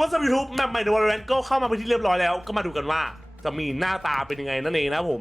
ว่าสมิทูแมปใหม่ใน Valorant ก็เข้ามาเป็นที่เรียบร้อยแล้ว ก็มาดูกันว่าจะมีหน้าตาเป็นยังไงนั่นเองนะผม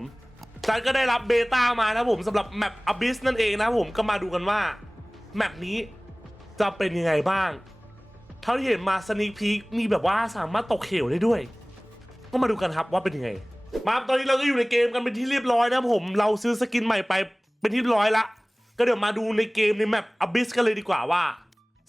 จันก็ได้รับเบต้ามานะผมสำหรับแมป Abyss นั่นเองนะผมก็มาดูกันว่าแมปนี้จะเป็นยังไงบ้าง เท่าที่เห็นมาสนีพีคมีแบบว่าสามารถตกเขวได้ด้วย ก็มาดูกันครับว่าเป็นยังไง มาตอนนี้เราก็อยู่ในเกมกันเป็นที่เรียบร้อยนะผม เราซื้อสกินใหม่ไปเป็นที่เรียบร้อยละ ก็เดี๋ยวมาดูในเกมในแมป Abyss กันเลยดีกว่าว่า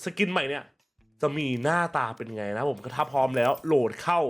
สกินใหม่เนี่ย จะมีหน้าตาเป็นไงนะผมก็ถ้าพร้อมแล้วโหลดเข้า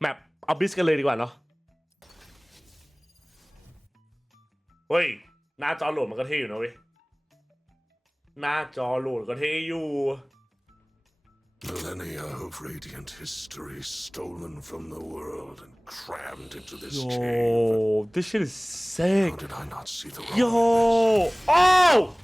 แมป Abyss กันเลยดีกว่าเนาะเฮ้ย หน้าจอโหลดมันก็เท่อยู่นะเว้ย หน้าจอโหลดก็เท่อยู่ Millennia of radiant history stolen from the world and crammed into this Yo, chamber. this shit is sick. How did I not see the Yo, wrong? oh!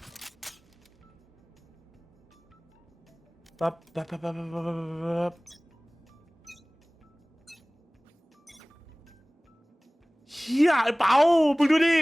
ปั๊บปั๊บปั๊บปั๊บปั๊บปั๊บปั๊บเฮียไอ้เป๋ามึงดูดิ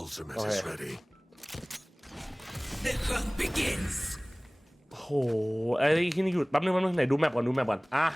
Ultimate Okay. is ready. The hunt begins. โอ้โหไอ้ที่นี่หยุดแป๊บนึงแป๊บนึงไหนดูแมปก่อนดูแมปก่อนอะ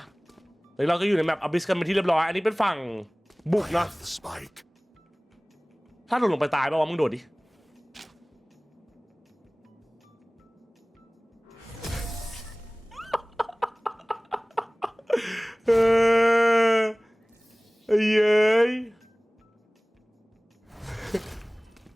เดี๋ยวเราก็อยู่ในแมปอ b บิสกันเป็นที่เรียบร้อย อันนี้เป็นฝั่งบุก I เนาะ have the spike. ถ้าโดดลงไปตายป่าวะมึงโดดดิ เออไอ้เย้ย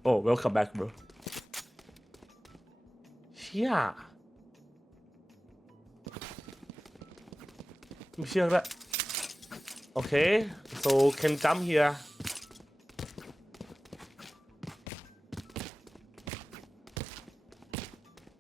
โอ้ welcome back bro เชี่ยไม่เชื่อแล้วโอเค so can jump here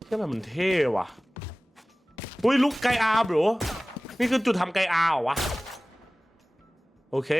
เชื่อมันมันเท่ว่ะอุ้ยลุกไกอาร์บร นี่คือจุดทำไกอาร์เหรอวะ โอเค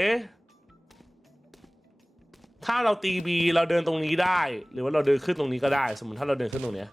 ถ้าเราตีบีเราเดินตรงนี้ได้ หรือว่าเราเดินขึ้นตรงนี้ก็ได้ สมมติถ้าเราเดินขึ้นตรงเนี้ย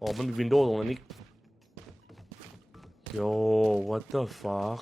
อ๋อมันมีวินโดว์ตรงนั้นนี่โย what the fuck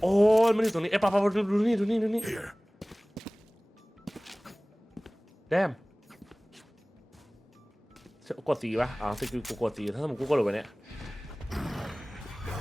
โอ้ยมันอยู่ตรงนี้ เอ้ยปะปะปะดูนี่ดูนี่ดูนี่ Here. แดมกดสีป่ะอ๋อสกิลกูกดสีถ้าสมมติกูกดลงไปเนี้ย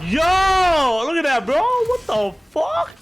Yo, look at that, bro. What the fuck?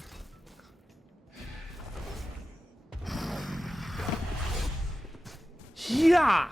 Yeah.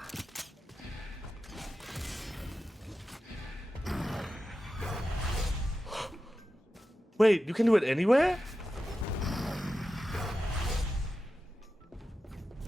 Wait, you can do it anywhere?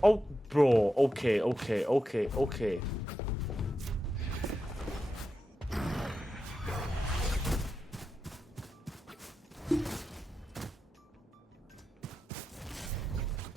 Oh, bro. Okay, okay, okay, okay.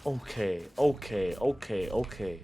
Okay, okay, okay, okay.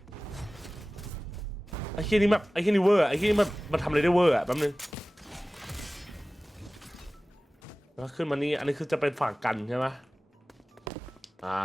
ไอ้เฮียนี่แบบไอ้เฮียนี่เวอร์อะไอ้เฮียนี่มันมันทำอะไรได้เวอร์อะแป๊บนึงแล้วขึ้นมานี่อันนี้คือจะเป็นฝั่งกันใช่ไหมอ่า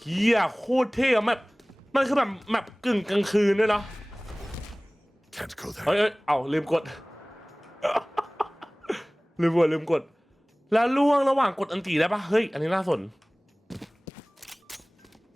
เฮียโคตรเท่อะแมปมันคือแบบแมปกึ่งกลางคืนด้วยเนาะ Can't go there. เฮ้ยเอ้ยเอาลืมกด ลืมกดลืมกด แล้วล่วงระหว่างกดอันตีได้ปะเฮ้ย อันนี้น่าสน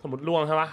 สมมติล่วงใช่ปะ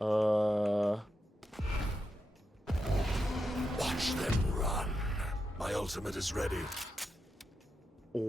เออ Watch them run. My ultimate is ready. โอ้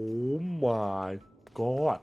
my god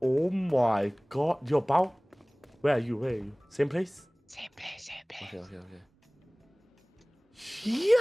โอ้ my god โยเป้า where are you where are you same place Same place, same โอ place. เคโอเคโอเค เชี่ย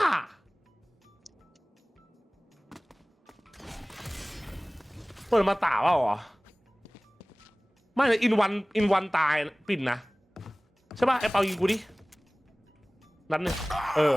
เปิดมาตาเปล่าหรอ ไม่เลยอินวันอินวันตายปิ่นนะ ใช่ป่ะไอ้เปายิงกูดินัดหนึ่งเออ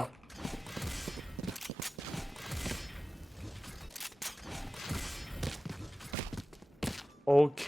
โอเค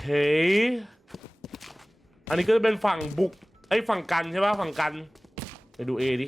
อันนี้ก็จะเป็นฝั่งบุกไอ้ฝั่งกันใช่ป่ะฝั่งกัน ไปดู A ดิ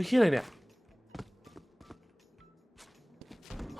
ฮ้ยที่อะไรเนี่ย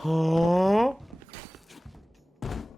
ฮะ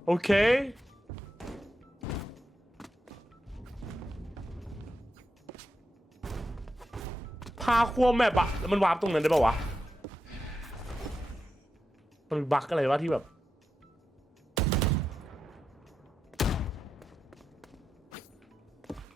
โอเค พาควแมปอะแล้วมันวาร์ปตรงนั้นได้ป่าวะ มันบั๊กอะไรวะที่แบบ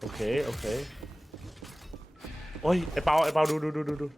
โอเค โอเค โอ้ยไอเปาไอเปาดูดูดูดูดู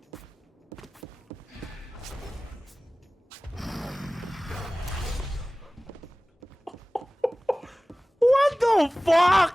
What the fuck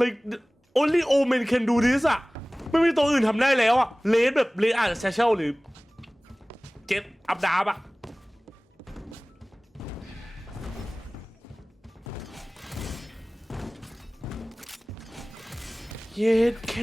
like only Omen can do this อะไม่มีตัวอื่นทำได้แล้วอะเลสแบบเลสอาจจะแซชเชลหรือ เจ็ตอัพดาบอะ เย็ดเค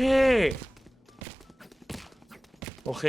โอเค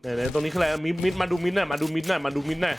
ไหนๆตรงนี้คืออะไรมิดมิดมาดูมิดหน่อยมาดูมิดหน่อยมาดูมิดหน่อย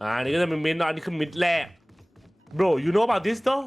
อ่าอันนี้ก็จะเป็นมิดนอะอันนี้คือมิดแรก bro you know about this though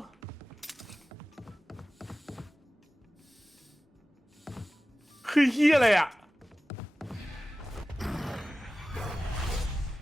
คือเฮียอะไรอะ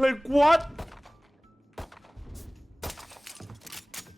like what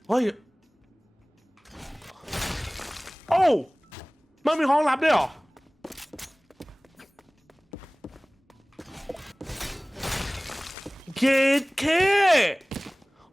เฮ้ยามันมีห้องลับด้วยเหรอ เกตเค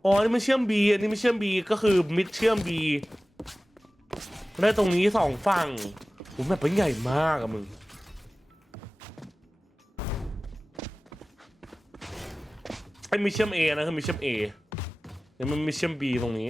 อ๋อ นี่มันเชื่อม B อันนี้ไม่เชื่อม B ก็คือมิดเชื่อม B ได้ตรงนี้สองฝั่งโอ้แบบเป็นใหญ่มากอะมึง ไอ้มีเชื่อม A นะคือมีเชื่อม A เดี๋ยวมันมีเชื่อม B ตรงนี้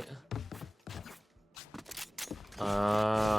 อ่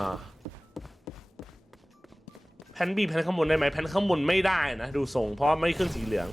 าแผ่น B แผ่นข้างบนได้ไหมแผ่นข้างบนไม่ได้นะ ดูทรงเพราะว่าไม่ขึ้นสีเหลือง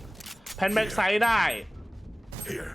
แผ่นแบ็กไซด์ได้ Here.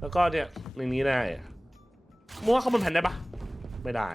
แล้วก็เนี่ยในนี้ได้มัวาข้างบนแผ่นได้ปะไม่ได้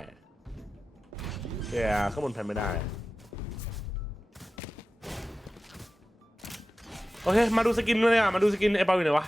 แกข้างบนแผ่นไม่ได้ โอเค มาดูสกินเลยอะ มาดูสกินไอ้เปาอยู่ไหนวะ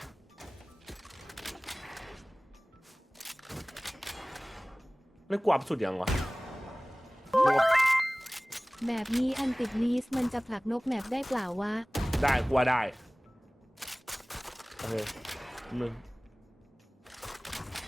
นี่กวาดสุดยังวะแบบนี้อันติดลีสมันจะผลักนกแมปได้เปล่าวะ ได้กลัวได้ โอเคหนึ่ง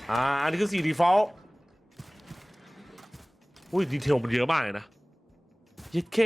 อ่า อันนี้คือสี default อุ้ย ดีเทลมันเยอะมากเลยนะยิดเค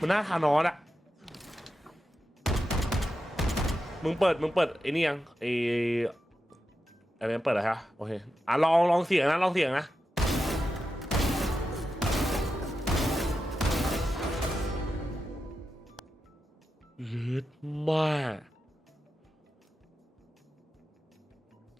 มันน่าทานอสอะมึงเปิด มึงเปิดไอ้นี่ยังไอ้ อันนี้เปิดอะไรฮะโอเคอะลองลองเสียงนะลองเสียงนะยืดมาก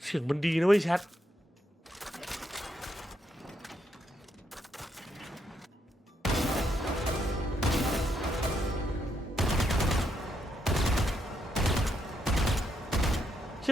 เสียงมันดีนะเว้ยแชท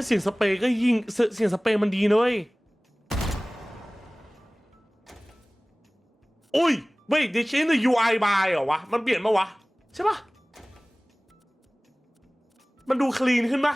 ชื่อเสียงสเปรย์ก็ยิงเสเสียงสเปรย์มันดีนะเว้ยโอ้ยเว้ย they change the UI by เหรอวะ มันเปลี่ยนมาวะ ใช่ปะมันดูคลีนขึ้นปะ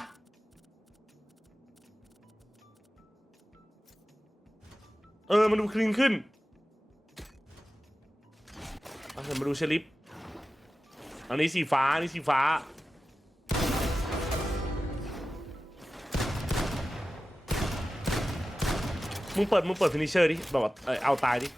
เออ มันดูคลีนขึ้นอะเดี๋ยวมาดูเชลิปอันนี้สีฟ้า อันนี้สีฟ้า มึงเปิดมึงเปิดฟินิเชอร์ดิแบบว่าเออเอาตายดิ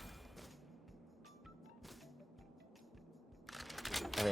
โอเค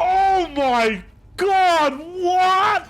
Oh my god, what?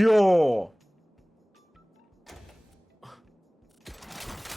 Yo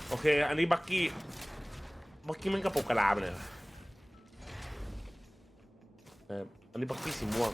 โอเค อันนี้บักกี้ บักกี้มันกระปุกกระลาไปเลยเอออั นนี้บักกี้สีม่วง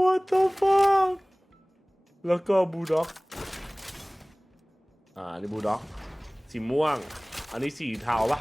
What the fuck แล้วก็บูด็อก อ่า นี่บูด็อก สีม่วง อันนี้สีเทาปะ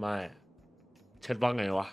ไม่เช็ดว่าไงวะ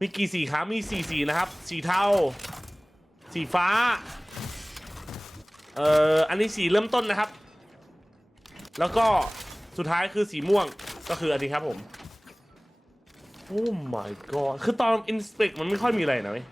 มีกี่สีครับมีสี่สีนะครับ สีเทา สีฟ้า เอ่อ อันนี้สีเริ่มต้นนะครับ แล้วก็สุดท้ายคือสีม่วงก็คืออันนี้ครับผม โอ้ my god คือตอน inspect มันไม่ค่อยมีอะไรนะเว้ย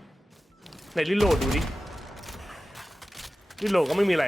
ไหนรีโหลดดูดิรีโหลดก็ไม่มีอะไร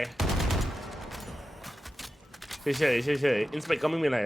เฉยเฉยเฉยเฉย inspect ก็ไม่มีอะไร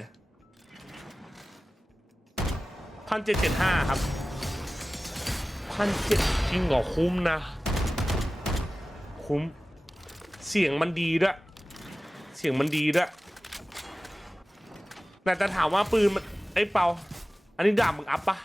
พันเจ็ดเจ็ดห้าครับพันเจ็ดจริงเหรอคุ้มนะ คุ้ม เสียงมันดีด้วย เสียงมันดีด้วยแต่จะถามว่าปืนมันไอ้เปา อันนี้ดาบมึงอัพปะ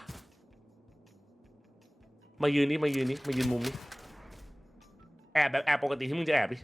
มายืนนี่มายืนนี่มายืนมุมนี้แอบแบบแอบปกติที่มึงจะแอบดิ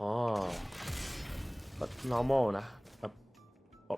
อ๋อ normal นะ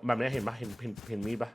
แบบนี้เห็นปะเห็นเห็นเห็นมีดปะ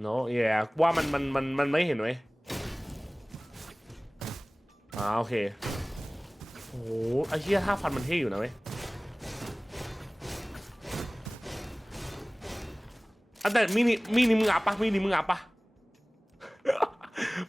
โนเย่ว่ามันมันมันมันไม่เห็นไหมอ่าโอเคโอ้โหไอ้เหี้ยห้าพันมันเท่อยู่นะเว้ยอันแต่มินิมินิมึงอัพปะมินิมึงอัพปะ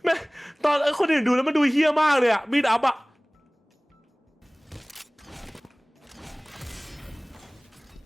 แม่ตอนไอ้คนอื่นดูแล้วมันดูเฮี้ยมากเลยอะมิดอัพอะ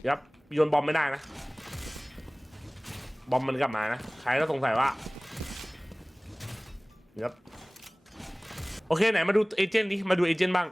ยับโยนบอมไม่ได้นะ บอมมันกลับมานะ ใครก็สงสัยว่าครับโอเคไหนมาดูเอเจนต์ดิมาดูเอเจนต์บ้าง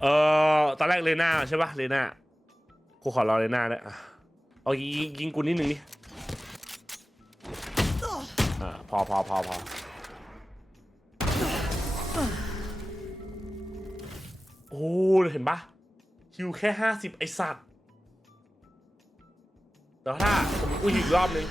เอ่อตอนแรกเลน่าใช่ปะเลน่ากูขอรอเลน่าด้วยอะเอายิงยิงกูนิดนึงดิอ่าพอพอพอพอโอ้เห็นปะ คิวแค่ห้าสิบไอสัตว์แต่ถ้าผมอุ้ยอีกรอบนึง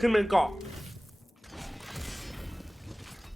ขึ้นเป็นเกาะ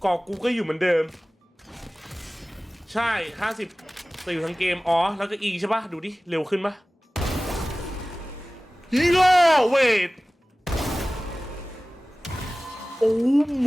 เกาะกูก็อยู่เหมือนเดิม ใช่ห้าสิบแต่อยู่ทั้งเกม อ๋อ แล้วก็อีใช่ปะดูดิ เร็วขึ้นปะฮีโร่เวทโอ้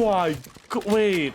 my god เวท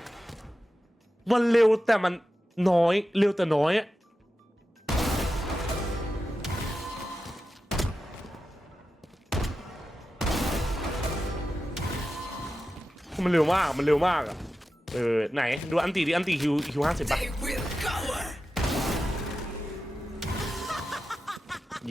มันเร็วแต่มันน้อย เร็วแต่น้อยอะ มันเร็วมาก มันเร็วมากอะ เออ ไหน ดูอันตีดิ อันตีฮิวฮิวห้าสิบป่ะ They will cower.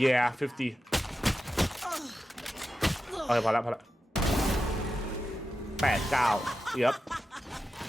yeah 50โอเคพอแล้วพอแล้วแปดเก้าเยบ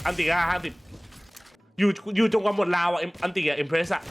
อันตีก็ห้าสิบอยู่อยู่จงกว่าหมดลาวอะ อันตีกับเอ็มเพรสอะ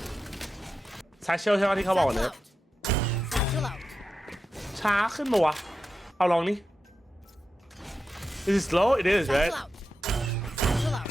ซาเชลใช่ไหมที่เขาบอก Satchel เนี่ย out. Satchel out. ช้าขึ้นมาวะ เอาลองนี่ Is it slow? It is, right? Satchel out. Satchel out.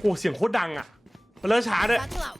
โอ้เสียงโคตรดังอะมันเริ่ช้าด้วย Cancel out.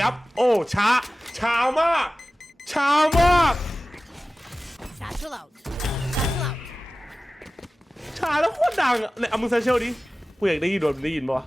ยับ โอ้ ช้า ช้ามาก ช้ามาก Cancel out. Cancel out. ช้าแล้วโคตรดังอะเนี่ยเอามึงซเชลดิกูอยากได้ยินโดนมึงได้ยินปะวะ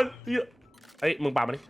loud เหี้ยเอ้ยมึงปามาดิ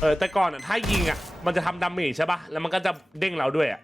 เออแต่ก่อนอะถ้ายิงอะมันจะทำดาเมจใช่ปะแล้วมันก็จะเด้งเราด้วยอะ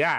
yeah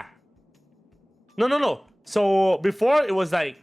no no no so before it was like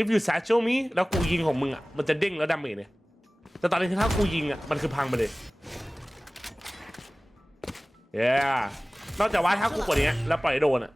if you satchel me แล้วกูยิงของมึงอะมันจะเด้งแล้วดาเมจเนี่ยแต่ตอนนี้ถ้ากูยิงอะมันคือพังไปเลย yeah นอกจากว่าถ้ากูกดเนี้ยแล้วปล่อยโดนอะ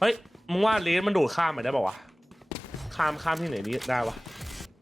เฮ้ยมึงว่าเลสมันโดดข้ามไปได้ป่าวะ ข้ามข้ามที่ไหนนี้ได้วะ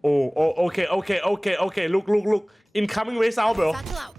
โอ้โอโอเคโอเคโอเคโอเคลุกลุกลุก incoming race out bro Satchel out.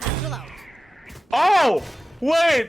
Satchel out. oh wait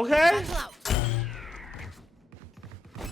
okay Satchel out.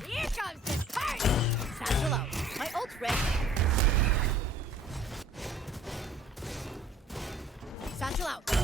Here comes the party. Satchel out. My ult's ready. Satchel out.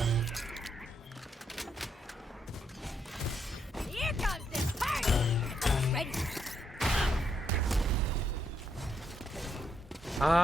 อ่า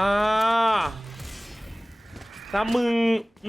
ถ้ามึง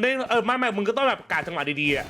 ได้เออไม่ไม่มึงก็ต้องแบบกาดจังหวะดีๆอะ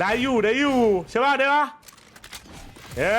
ได้อยู่ได้อยู่ใช่ป่ะได้ป่ะเย้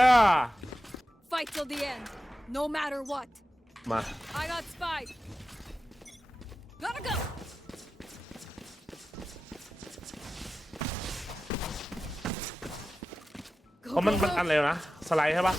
Fight till the end, no matter what. มา I got spied. Gotta go. เพราะมันมันอะไรนะสไลด์ใช่ป่ะ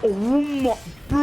โอ้หมอโปร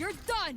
you're done.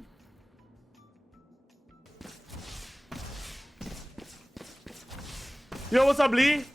yo what's up Lee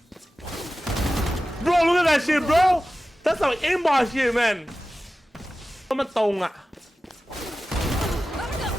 bro look at that shit bro that's some aimbot shit man เพราะมันตรงอ่ะ Let me go.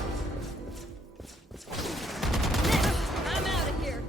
I'm out of here.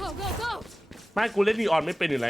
Go, go, go. ไม่กูเล่นนีออนไม่เป็นอยู่ไร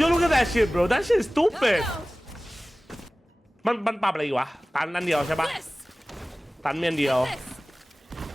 yo look at that shit bro that shit is Go, stupid go. มันมันปรับอะไรอยู่วะตันนั่นเดียวใช่ปะ This, ตันเมียนเดียว this.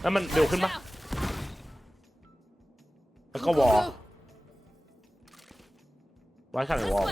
แล้วมันเร็วขึ้นปะ Now. แล้วก็วอลไว้ข้างในวอล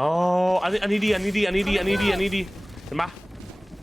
อ๋ออันนี้อันนี้ดีอันนี้ดีอันนี้ดีอันนี้ดีอันนี้ดีเห็นปะ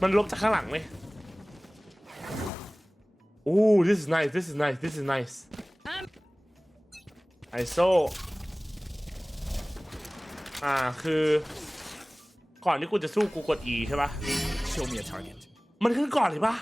มันลบจากข้างหลังไหมโอ้ this is nice this is nice this is nice I'm ไอโซอ่าคือ ก่อนที่กูจะสู้กูกด E ใช่ปะ Show me a target. มันขึ้นก่อนเลยปะ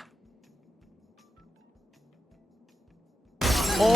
โอ้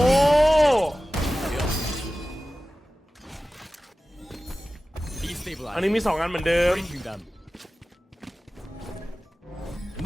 Destabilize. อันนี้มีสองอันเหมือนเดิม Breaking them.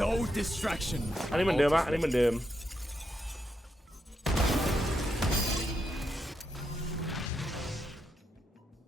No distraction. อันนี้เหมือนเดิมปะอันนี้เหมือนเดิม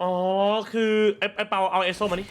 อ๋อ คือไอ้ไอ้เปาเอาเอสโซมานี่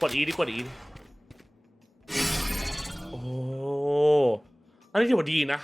กด E ดิกด E ดิโอ้อันนี้ถือว่าดีนะ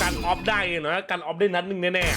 การออฟได้เนอะการออฟได้นัดหนึ่งแน่ๆ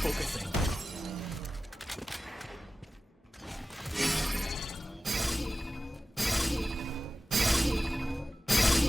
โ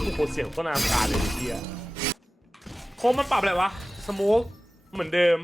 อ้โหเสียงก็นามกาเลยไอ้เฮียโคมมันปรับอะไรวะ สโมกเหมือนเดิม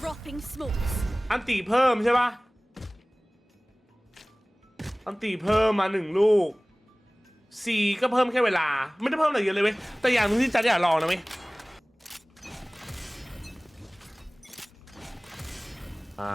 dropping smokes. อันตีเพิ่มใช่ปะอันตีเพิ่มมาหนึ่งลูกสีก็เพิ่มแค่เวลา ไม่ได้เพิ่มอะไรเยอะเลยเว้ยแต่อย่างหนึงที่จัดอยากลองนะเว้ยอ่า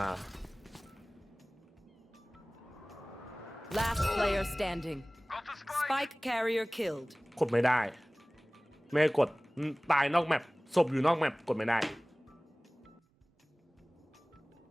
Last player standing. Spike carrier killed. กดไม่ได้ ไม่ให้กดอืมตายนอกแมป ศพอยู่นอกแมปกดไม่ได้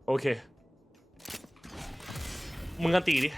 โอเค มึงกันตีดิ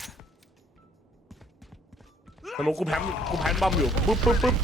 สมมติกูแพมกูแพนบอมอยู่ปุ๊บปุ๊บปุ๊บ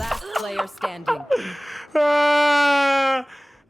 Last player standing. เอ่อ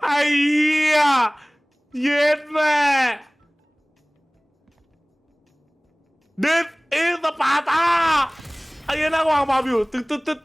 ไอ้เหี้ยเย็ดแม่ This is Sparta ไอ้เหี้ยนั่งวางบอมอยู่ตึ๊ดตึ๊ดตึ๊ด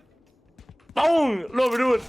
ตุ้งโลดไปดูด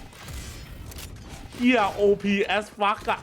เหี้ย OPS fuck อะ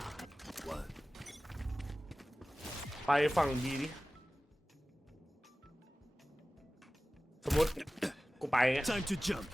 ไปฝั่งดีดิ สมมติ กูไปเงี้ย Time to jump.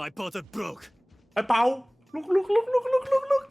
My portal broke. ไอ้เปาลุกลุกลุกลุกลุกลุกลุก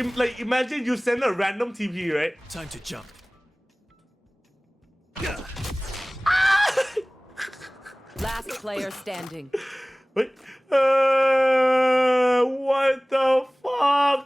Im- like imagine you send a random TP right Time to jump. Player standing. เฮ้ยเออ what the fuck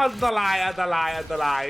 อันตรายอันตรายอันตราย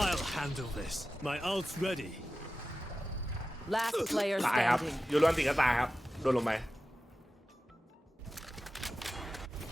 I'll handle this. My ult's ready. Last player ตายครับ standing. ยูโรอันติก็ตายครับ โดนลงไป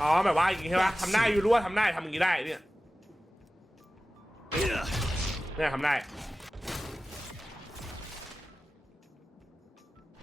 อ๋อแบบว่าอย่างงี้ใช่ปะทำได้อยู่รู้ว่าทำได้ทำอย่างงี้ได้เนี่ย Yeah. เนี่ยทำได้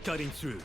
Cutting through.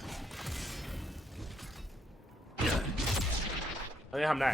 อันนี้ทำได้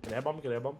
เกิดอะไรบอมเกิดอะไรบอม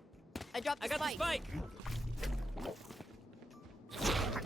I dropped the spike. spike.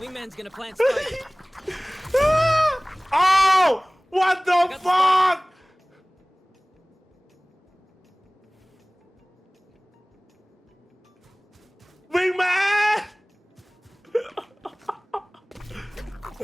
Wingman's gonna plant spike. oh what the got the fuck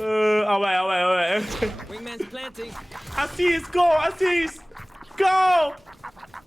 เออเอาไปเอาไปเอาไป Wingman's planting. Aziz go Aziz go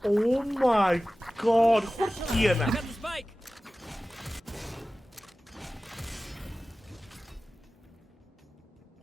Oh my god โคตรเกรียนอะ I got the spike.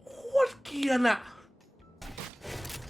โคตรเกรียนอะ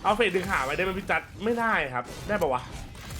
เอาเฟดดึงขาไว้ได้ไหมพี่จัดไม่ได้ครับ ได้ปะวะ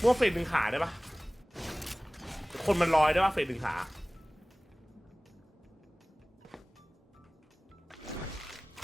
ว่าเฟดดึงขาได้ปะคนมันลอยได้ปะเฟดดึงขา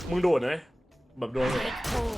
มึงโดดไหมแบบโดนเลย Take hold.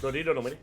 โดนดิโดนลงไหมดิ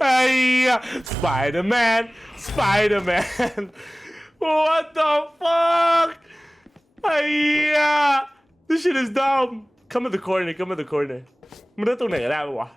ไอ้สไปเดอร์แมนสไปเดอร์แมน what the fuck ไอ้ this shit is dumb come in the corner come in the corner มันได้ตรงไหนก็ได้ปะวะ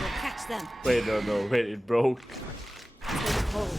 We'll catch them. Wait, no, no, wait, it broke. Take hold.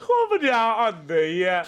โคตรปัญญาอ่อนเลยอะ